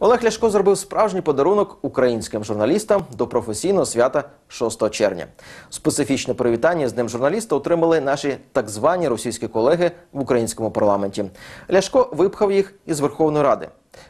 Олег Ляшко зробив справжній подарунок українським журналістам до професійного свята 6 червня. Специфічне привітання з Днем журналіста отримали наші так звані російські колеги в українському парламенті. Ляшко випхав їх із Верховної Ради.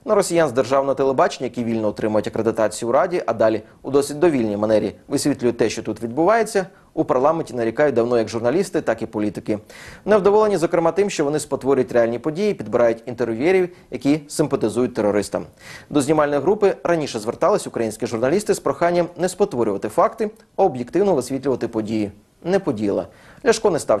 На росіян з державного телебачення, які вільно отримують акредитацію у раді, а далі у досить довільній манері висвітлюють те, що тут відбувається. У парламенті нарікають давно як журналісти, так і політики. Невдоволені, зокрема, тим, що вони спотворюють реальні події, підбирають інтерв'єрів, які симпатизують терористам. До знімальної групи раніше звертались українські журналісти з проханням не спотворювати факти, а об'єктивно висвітлювати події. Не поділа. Ляшко не став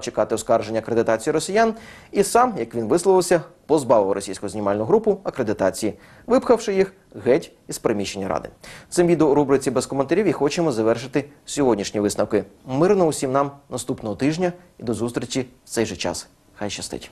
чекати оскарження акредитації росіян і сам, як він висловився, позбавив російську знімальну групу акредитації, випхавши їх геть із приміщення ради. Цим відео у рубриці без коментарів і хочемо завершити сьогоднішні висновки. Мирно усім нам наступного тижня і до зустрічі в цей же час. Хай щастить.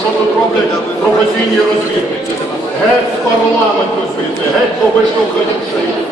що тут роблять професійні розвідники? Геть з парламенту звідти, геть бо виштовхають шиї.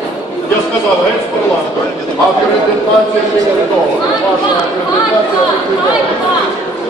Я сказав, геть з парламенту. Акредитація ліквідована. Ваша акредитація ліквідована.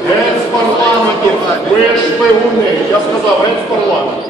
Геть з парламенту. Ви шпигуни. Я сказав, геть з парламенту.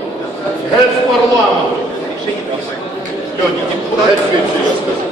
Геть з парламенту. Льоні, геть звідси, я сказав.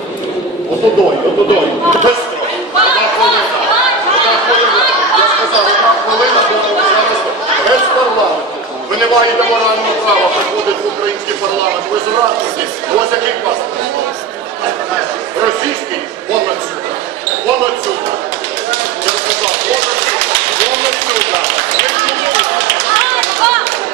Отудой, отудой. Бистро. Одна хвилина. Одна хвилина. Я сказав, одна хвилина, бо зараз з. Ви не маєте морального права приходити в український парламент. Ви зрадники. Ось який паспорт.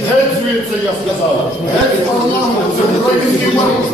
Геть звідси, я сказав. Геть з парламенту. Це український парламент.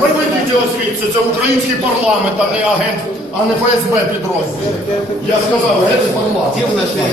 Виведіть його звідси. Це український парламент, а не агент, а не ФСБ підрозділ. Я сказав, геть з парламенту.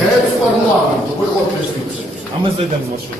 Геть з парламенту. Виходьте звідси. А ми зайдемо в маршрут.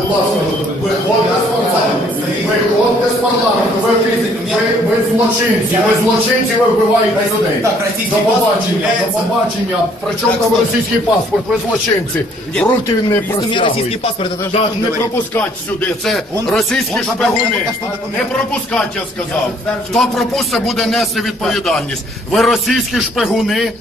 Будь ласка, виходьте з парламенту. Виходьте з парламенту. Ви, ви, ви злочинці. Ви злочинці, ви вбиваєте людей. Так, російський До паспорт побачення, являється- до побачення. Причому Так, там стоп. російський паспорт? Ви злочинці. Руки він не Если у меня российский паспорт, это же Так, он не говорит. пропускать сюди. Це Он- російські он шпигуни. Не пропускать, я сказав. Хто пропустить, буде нести відповідальність. Ви російські шпигуни,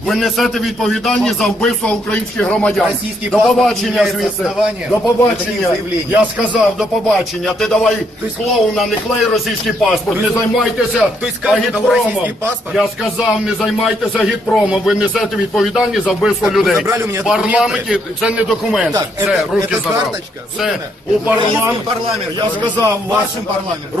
ви несете відповідальність за вбивство українських громадян. Російський До паспорт побачення являється звідси. основанням До для побачення. таких заявлень. Я сказав, до побачення. Ти давай клоуна, не клей російський паспорт. Не займайтеся то есть у російський паспорт? Я сказав, не займайтеся агітпромом. Ви несете відповідальність за вбивство людей. забрали у мене В парламенті це не документ. Так, це это- руки это забрав. карточка. Це у парламент. Український парламент. Я сказав, Вашим парламентом.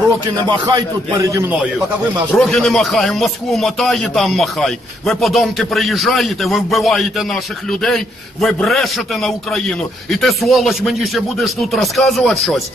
руки не махай тут переді мною. Поки ви машете Руки не махай, в Москву мотай і там махай. Ви подонки приїжджаєте, ви вбиваєте наших людей, ви брешете на Україну. І ти, сволоч, мені ще будеш тут розказувати щось?